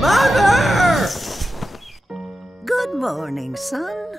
Mother! Good morning, son.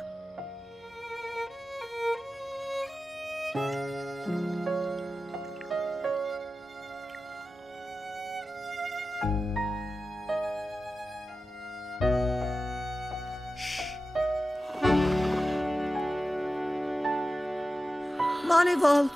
Moneyvault.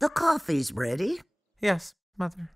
The coffee's ready. Yes, mother.